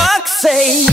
What the fuck say?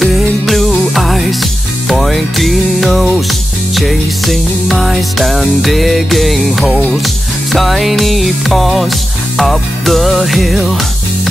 Big blue eyes, pointy nose, chasing mice and digging holes. Tiny paws up the hill.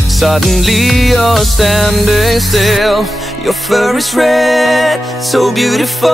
Suddenly you're standing still. Your fur is red, so beautiful,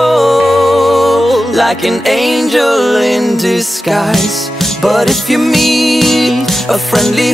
like an angel in disguise. But if you meet a friendly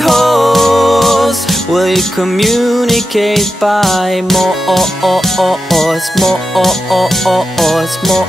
horse, will you communicate by more, more, more?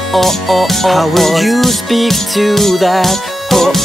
How will you speak to that horse?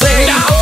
say now.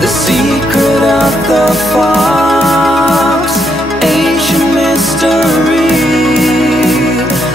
The secret of the fox Ancient mystery.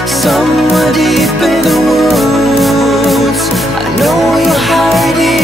Somewhere deep in the woods. I know you're hiding.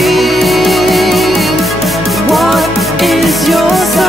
What is your sign?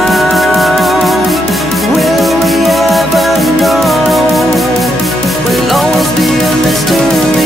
mystery